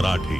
मराठी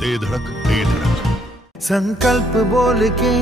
ते धडक ते धडक. संकल्प बोल के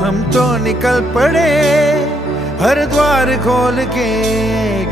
हम तो निकल पड़े हर द्वार खोल के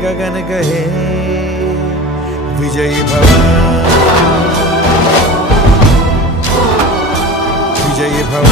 गगन कहे विजयी भव विजयी भव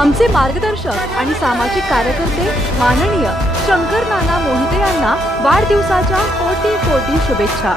आमचे मार्गदर्शक आणि सामाजिक कार्यकर्ते माननीय शंकर नाना मोहिते यांना वाढदिवसाच्या कोटी कोटी शुभेच्छा.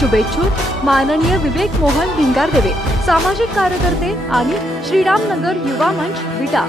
शुभेच्छुक माननीय विवेक मोहन भिंगारदेवे सामाजिक कार्यकर्ते आणि श्रीरामनगर युवा मंच विटा.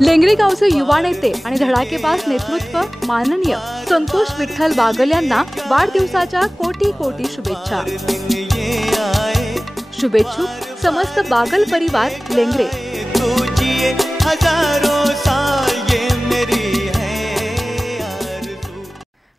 लेंगरी गावचे युवा नेते आणि धडाकेबाज नेतृत्व माननीय संतोष विठ्ठल बागल यांना वाढदिवसाच्या कोटी कोटी शुभेच्छा. शुभेच्छुक समस्त बागल परिवार लेंगरे.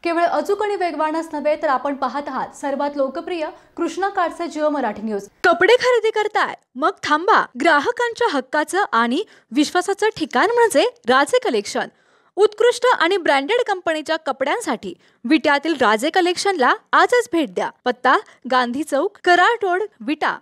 केवळ अचूक आणि वेगवानच नव्हे तर आपण पाहत आहात सर्वात लोकप्रिय कृष्णा कार्डचे जिओ मराठी न्यूज. कपडे खरेदी करताय? मग थांबा. ग्राहकांच्या हक्काचं आणि विश्वासाचं ठिकाण म्हणजे राजे कलेक्शन. उत्कृष्ट आणि ब्रँडेड कंपनीच्या कपड्यांसाठी विट्यातील राजे कलेक्शनला आजच भेट द्या. पत्ता गांधी चौक कराटोड विटा.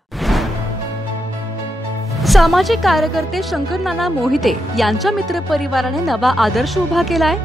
सामाजिक कार्यकर्ते शंकर नाना मोहिते यांच्या मित्रपरिवाराने नवा आदर्श उभा केलाय.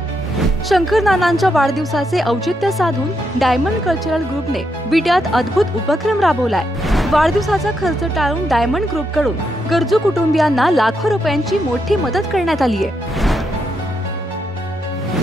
शंकर नानांच्या वाढदिवसाचे औचित्य साधून डायमंड कल्चरल ग्रुपने विट्यात अद्भुत उपक्रम राबवलाय. वाढदिवसाचा खर्च टाळून डायमंड ग्रुपकडून गरजू कुटुंबियांना लाखो रुपयांची मोठी मदत करण्यात आली आहे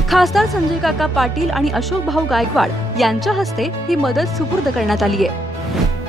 खासदार संजय काका पाटील आणि अशोक भाऊ गायकवाड यांच्या हस्ते ही मदत सुपूर्द करण्यात आली आहे.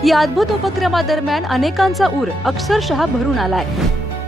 या अद्भुत उपक्रमादरम्यान अनेकांचा ऊर अक्षरशः भरून आलाय.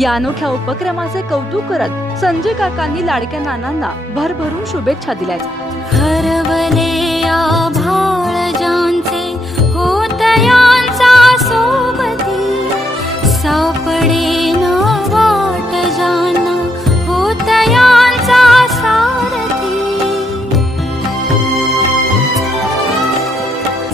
या अनोख्या उपक्रमाचे कौतुक करत संजय काकांनी लाडक्या नानांना भरभरून शुभेच्छा दिल्यात.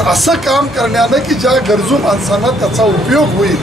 पण असं काम करण्यानं की ज्या गरजू माणसांना त्याचा उपयोग होईल.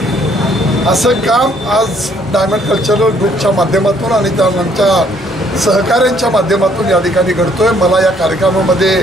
असं काम आज डायमंड कल्चरल ग्रुपच्या माध्यमातून आणि त्यांच्या सहकाऱ्यांच्या माध्यमातून या ठिकाणी घडतोय. मला या कार्यक्रमामध्ये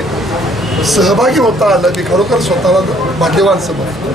सहभागी होता आलं. मी खरोखर स्वतःला भाग्यवान समजतो.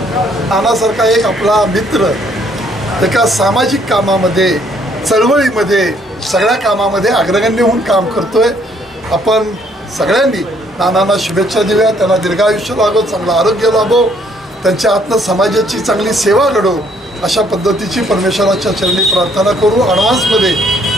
नानासारखा एक आपला मित्र एका सामाजिक कामामध्ये चळवळीमध्ये सगळ्या कामामध्ये अग्रगण्य होऊन काम करतोय. आपण सगळ्यांनी नानांना शुभेच्छा देऊया. त्यांना दीर्घायुष्य लागो चांगलं आरोग्य लाभो. त्यांच्या हातनं समाजाची चांगली सेवा घडो. अशा पद्धतीची परमेश्वराच्या चरणी प्रार्थना करू. अडवान्समध्ये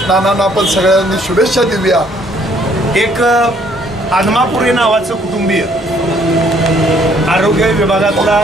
नानांना आपण सगळ्यांनी शुभेच्छा देऊया. एक आदमापुरे नावाचं कुटुंबीय. आरोग्य विभागातला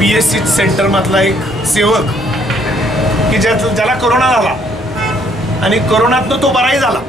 पी एस सी सेंटरमधला एक सेवक की ज्या ज्याला करोना झाला आणि करोनातनं तो बराही झाला.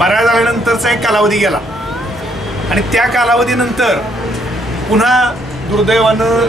बरा झाल्यानंतरचा एक कालावधी गेला. आणि त्या कालावधीनंतर पुन्हा दुर्दैवानं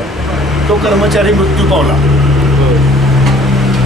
तो कर्मचारी मृत्यू पावला.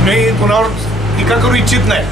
मी कुणावर टीका करू इच्छित नाही.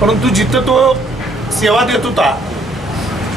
परंतु जिथं तो सेवा देत होता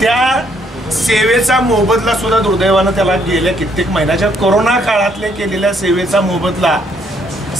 त्या सेवेचा मोबदला सुद्धा दुर्दैवानं त्याला गेल्या कित्येक महिन्याच्या कोरोना काळातल्या केलेल्या सेवेचा मोबदला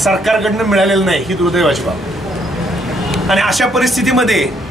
सरकारकडनं मिळालेला नाही ही दुर्दैवाची बाब. आणि अशा परिस्थितीमध्ये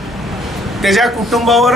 त्याच्या कुटुंबावर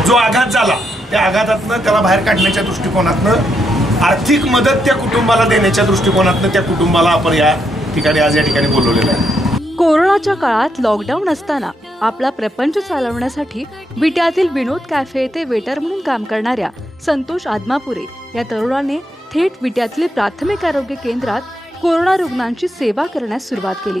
जो आघात झाला त्या आघातातनं त्याला बाहेर काढण्याच्या दृष्टिकोनातनं आर्थिक मदत त्या कुटुंबाला देण्याच्या दृष्टिकोनातनं त्या कुटुंबाला आपण या ठिकाणी आज या ठिकाणी बोलवलेलं आहे. कोरोनाच्या काळात लॉकडाऊन असताना आपला प्रपंच चालवण्यासाठी विट्यातील विनोद कॅफे येथे वेटर म्हणून काम करणाऱ्या संतोष आदमापुरे या तरुणाने थेट विट्यातील प्राथमिक आरोग्य केंद्रात कोरोना रुग्णांची सेवा करण्यास सुरुवात केली.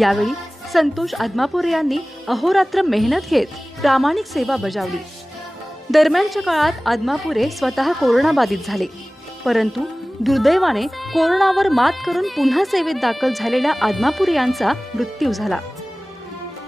यावेळी संतोष आदमापुरे यांनी अहोरात्र मेहनत घेत प्रामाणिक सेवा बजावली. दरम्यानच्या काळात आदमापुरे स्वतः कोरोनाबाधित झाले. परंतु दुर्दैवाने कोरोनावर मात करून पुन्हा सेवेत दाखल झालेल्या आदमापुरे यांचा मृत्यू झाला.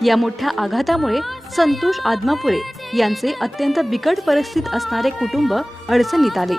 या मोठ्या आघातामुळे संतोष आदमापुरे यांचे अत्यंत बिकट परिस्थितीत असणारे कुटुंब अडचणीत आले.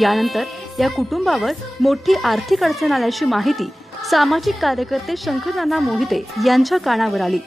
यानंतर या कुटुंबावर मोठी आर्थिक अडचण आल्याची माहिती सामाजिक कार्यकर्ते शंकरनाना मोहिते यांच्या कानावर आली.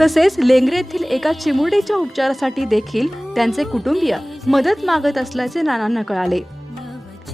तसेच लेंगरे येथील एका चिमुरडीच्या उपचारासाठी देखील त्यांचे कुटुंबीय मदत मागत असल्याचे नानांना कळाले.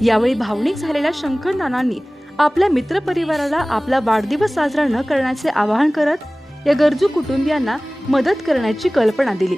यावेळी भावनिक झालेल्या शंकर नानांनी आपल्या मित्रपरिवाराला आपला वाढदिवस साजरा न करण्याचे आवाहन करत या गरजू कुटुंबियांना मदत करण्याची कल्पना दिली.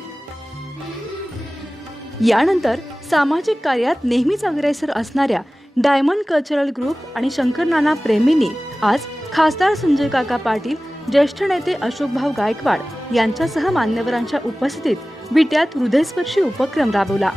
यानंतर सामाजिक कार्यात नेहमीच अग्रेसर असणाऱ्या डायमंड कल्चरल ग्रुप आणि शंकर नाना प्रेमींनी आज खासदार संजय काका पाटील ज्येष्ठ नेते अशोकभाऊ गायकवाड यांच्यासह मान्यवरांच्या उपस्थितीत विट्यात हृदयस्पर्शी उपक्रम राबवला.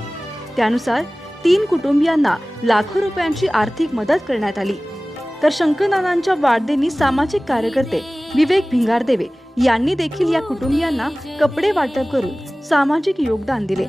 त्यानुसार तीन कुटुंबियांना लाखो रुपयांची आर्थिक मदत करण्यात आली. तर शंकरनानांच्या वाढदिनी सामाजिक कार्यकर्ते विवेक भिंगारदेवे यांनी देखील या कुटुंबियांना कपडे वाटप करून सामाजिक योगदान दिले.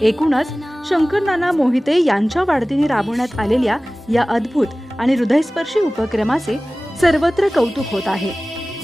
एकूणच शंकरनाना मोहिते यांच्या वाढतीने राबवण्यात आलेल्या या अद्भुत आणि हृदयस्पर्शी उपक्रमाचे सर्वत्र कौतुक होत आहे.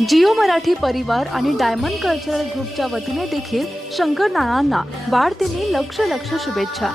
जिओ मराठी परिवार आणि डायमंड कल्चरल ग्रुपच्या वतीने देखील शंकर नानांना लक्ष लक्ष शुभेच्छा.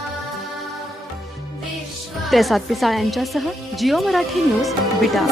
प्रसाद पिसाळ यांच्यासह जिओ मराठी न्यूज बिटा.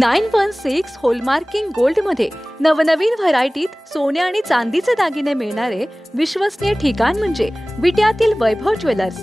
नाईन वन सिक्स होलमार्किंग गोल्डमध्ये नवनवीन व्हरायटीत सोने आणि चांदीचे दागिने मिळणारे विश्वसनीय ठिकाण म्हणजे विट्यातील वैभव ज्वेलर्स.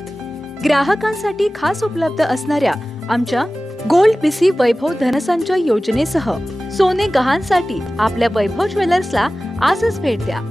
ग्राहकांसाठी खास उपलब्ध असणाऱ्या आमच्या गोल्ड बीसी वैभव धनसंचय योजनेसह सोने गहाणसाठी आपल्या वैभव ज्वेलर्सला आजच भेट द्या.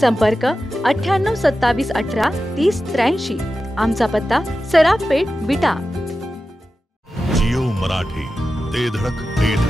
संपर्क अठ्ठ्याण्णव सत्तावीस अठरा तीस त्र्याऐंशी. आमचा पत्ता सराफ पेठ विटा. जिओ मराठी. ते धडक ते धडक.